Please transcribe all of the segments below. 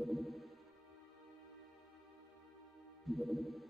그러면 그러면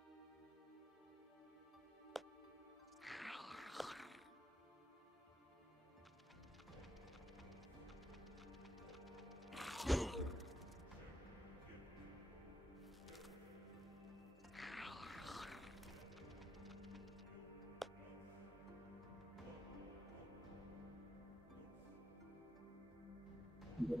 Thank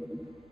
you.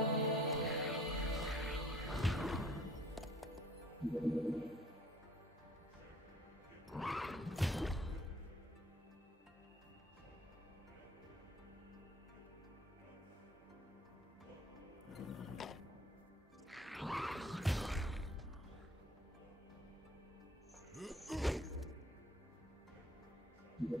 Oh,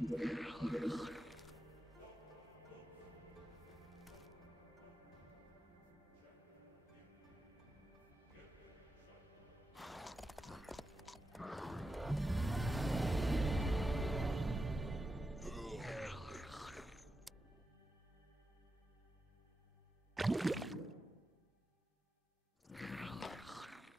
my God.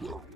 Yeah.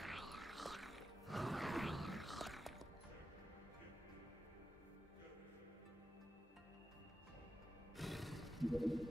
Thank you.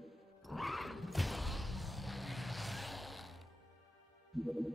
Thank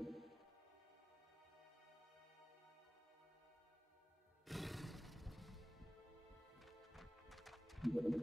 you.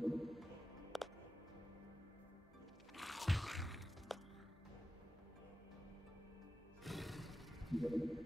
Thank you.